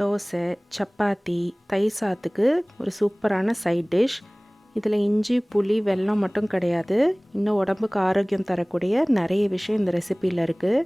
தோசை சப்பாத்தி தயிர் சாத்துக்கு ஒரு சூப்பரான சைட் டிஷ் இதில் இஞ்சி புளி வெல்லம் மட்டும் கிடையாது. இன்னும் உடம்புக்கு ஆரோக்கியம் தரக்கூடிய நிறைய விஷயம் இந்த ரெசிப்பியில் இருக்குது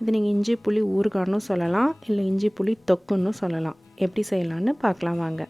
இது நீங்கள் இஞ்சி புளி ஊறுகான்னு சொல்லலாம். இல்லை இஞ்சி புளி தொக்குன்னு சொல்லலாம். எப்படி செய்யலான்னு பார்க்கலாம் வாங்க.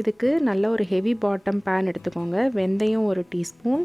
இதுக்கு நல்ல ஒரு ஹெவி பாட்டம் பேன் எடுத்துக்கோங்க. வெந்தயம் ஒரு டீஸ்பூன்.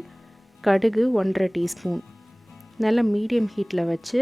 கடுகு ஒன்றரை டீஸ்பூன். நல்ல மீடியம் ஹீட்டில் வச்சு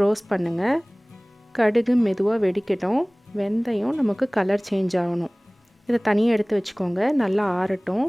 ரோஸ்ட் பண்ணுங்கள் கடுகு மெதுவாக வெடிக்கட்டும். வெந்தயம் நமக்கு கலர் சேஞ்ச் ஆகணும். இதை தனியாக எடுத்து வச்சுக்கோங்க. நல்லா ஆறட்டும்.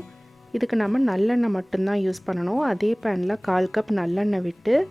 இதுக்கு நம்ம நல்லெண்ணெய் மட்டும்தான் யூஸ் பண்ணணும். அதே பேனில் கால் கப் நல்லெண்ணெய் விட்டு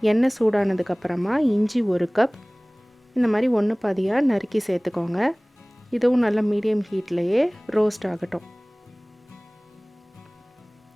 எண்ணெய் சூடானதுக்கப்புறமா இஞ்சி ஒரு கப் இந்த மாதிரி ஒன்று பாதியாக நறுக்கி சேர்த்துக்கோங்க. இதுவும் நல்ல மீடியம் ஹீட்லேயே ரோஸ்ட் ஆகட்டும்.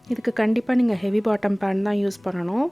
இதுக்கு கண்டிப்பாக நீங்கள் ஹெவி பாட்டம் பேன் தான் யூஸ் பண்ணணும்.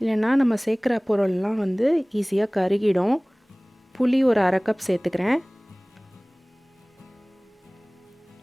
இல்லைன்னா நம்ம சேர்க்குற பொருள்லாம் வந்து ஈஸியாக கருகிடும். புளி ஒரு அரை கப் சேர்த்துக்கிறேன்.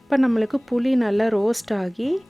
இப்போ நம்மளுக்கு புளி நல்லா ரோஸ்ட் ஆகி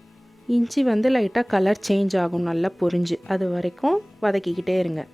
இஞ்சி வந்து லைட்டாக கலர் சேஞ்ச் ஆகும் நல்லா பொரிஞ்சு. அது வரைக்கும் வதக்கிக்கிட்டே இருங்க.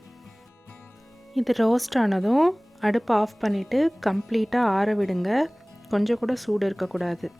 இது ரோஸ்ட் ஆனதும் அடுப்பு ஆஃப் பண்ணிவிட்டு கம்ப்ளீட்டாக ஆற விடுங்க. கொஞ்சம் கூட சூடு இருக்கக்கூடாது.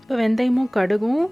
இப்போ வெந்தயமும் கடுகும்.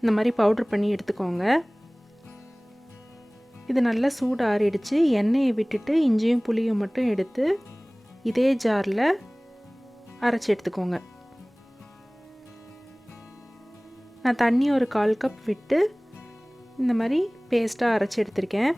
இந்த மாதிரி பவுட்ரு பண்ணி எடுத்துக்கோங்க. இது நல்லா சூடு ஆறிடுச்சு. எண்ணெயை விட்டுட்டு இஞ்சியும் புளியும் மட்டும் எடுத்து இதே ஜாரில் அரைச்சி எடுத்துக்கோங்க. நான் தண்ணி ஒரு கால் கப் விட்டு இந்த மாதிரி பேஸ்ட்டாக அரைச்சி எடுத்திருக்கேன்.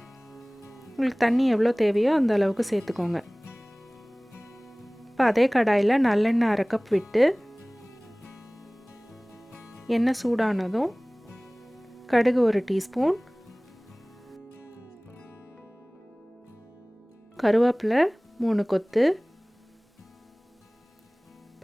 உங்களுக்கு தண்ணி எவ்வளோ தேவையோ அந்த அளவுக்கு சேர்த்துக்கோங்க. இப்போ அதே கடாயில் நல்லெண்ணெய் அரை கப் விட்டு எண்ணெய் சூடானதும் கடுகு ஒரு டீஸ்பூன் கருவேப்பிலை மூணு கொத்து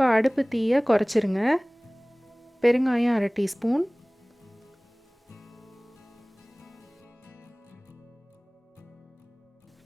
இப்போ அடுப்பு தீயை குறைச்சிருங்க. பெருங்காயம் அரை டீஸ்பூன்.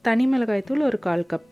தனி மிளகாய்த்தூள் ஒரு கால் கப்.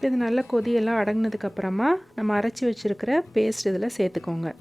இது நல்ல கொதியெல்லாம் அடங்கினதுக்கப்புறமா நம்ம அரைச்சி வச்சுருக்கிற பேஸ்ட் இதில் சேர்த்துக்கோங்க.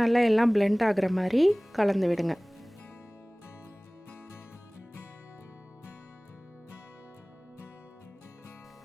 நல்லா எல்லாம் பிளெண்ட் ஆகிற மாதிரி கலந்து விடுங்க.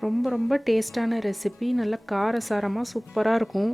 ரொம்ப ரொம்ப டேஸ்டான ரெசிபி நல்லா காரசாரமாக சூப்பராக இருக்கும்.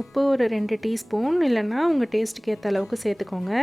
உப்பு ஒரு ரெண்டு டீஸ்பூன் இல்லைன்னா உங்கள் டேஸ்ட்டுக்கு ஏற்ற அளவுக்கு சேர்த்துக்கோங்க.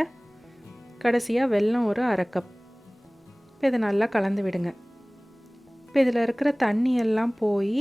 கடைசியாக வெல்லம் ஒரு அரை கப் இப்போ இதை நல்லா கலந்து விடுங்க. இப்போ இதில் இருக்கிற தண்ணி எல்லாம் போய்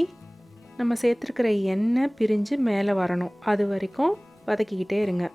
நம்ம சேர்த்துருக்கிற எண்ணெய் பிரிஞ்சு மேலே வரணும். அது வரைக்கும் வதக்கிக்கிட்டே இருங்க.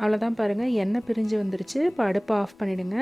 அவ்வளோதான் பாருங்கள் எண்ணெய் பிரிஞ்சு வந்துருச்சு. இப்போ அடுப்பை ஆஃப் பண்ணிவிடுங்க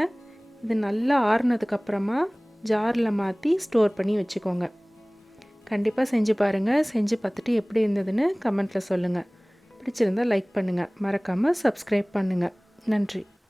இது நல்லா ஆறுனதுக்கப்புறமா ஜாரில் மாற்றி ஸ்டோர் பண்ணி வச்சுக்கோங்க. கண்டிப்பாக செஞ்சு பாருங்கள் செஞ்சு பார்த்துட்டு எப்படி இருந்ததுன்னு கமெண்ட்டில் சொல்லுங்கள் பிடிச்சிருந்தால் லைக் பண்ணுங்கள் மறக்காமல் சப்ஸ்கிரைப் பண்ணுங்கள் நன்றி.